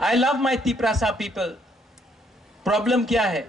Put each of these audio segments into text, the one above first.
I love my Tiprasa people problem क्या है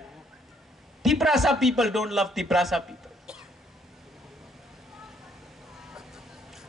Tiprasa people don't love Tiprasa people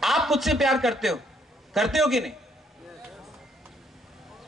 आप मुझसे प्यार करते हो? करते हो कि नहीं?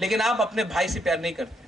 लेकिन आप अपने भाई से प्यार नहीं करते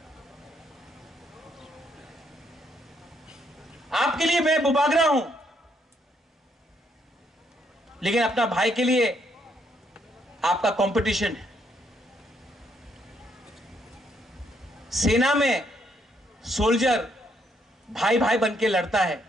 आपके लिए मैं बुबागरा हूँ। लेकिन अपना भाई के लिए आपका कंपटीशन है। सेना में सोल्जर भाई भाई बन के लड़ता है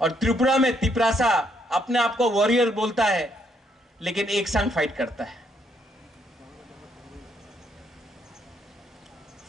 और त्रिपुरा में तिपरासा अपने आप को वॉरियर बोलता है, लेकिन एक संग फाइट करता है।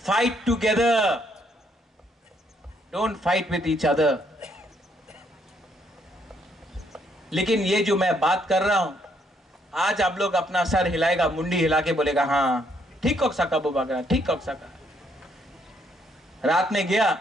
Fight together don't fight with each other लेकिन ये जो मैं बात कर रहा हूँ, आज आप लोग अपना सर हिलाएगा, मुंडी हिला के बोलेगा हाँ ठीक कौक सका बुबा ठीक कौक सका रात में गया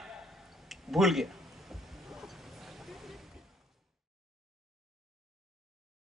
भूल गया।